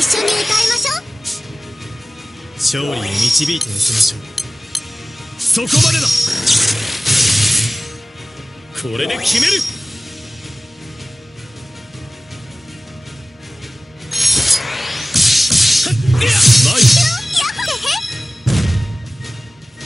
一緒に歌いましょう。勝利に導いてみせましょう。そこまでだ。これで決める。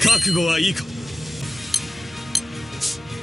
覚悟はいいか。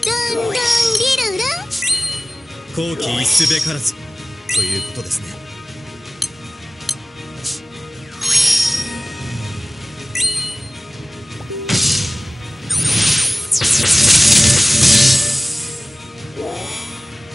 ルンルンリルル。ン後期一すべからず。ということですね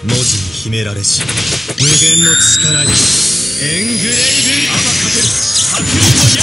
文字に秘められし無限の力にエングレイブアバかける。白龍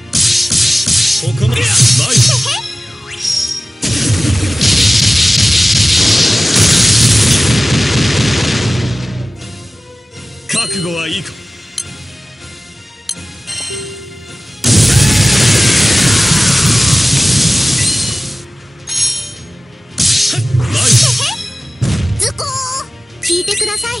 いてください。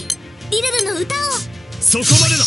リルルの歌を。そこまでだ。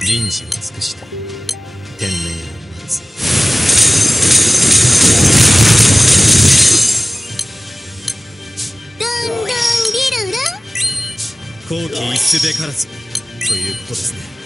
人事を尽くして天命を待つルンルンリルル。ン後期一すべからず。ということですね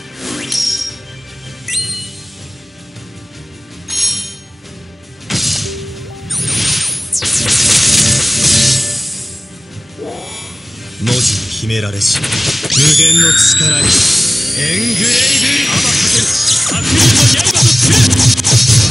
文字に秘められし無限の力に。エングレイブアバかける白龍の刃と剣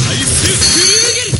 アイスフルーゲル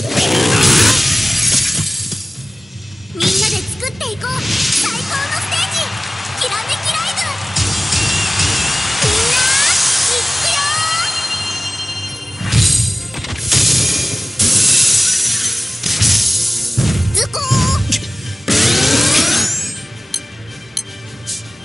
みんなで作っていこう最高のステージ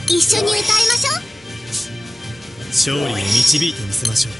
一緒に歌いましょう。勝利に導いてみせましょう。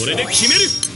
これで決める。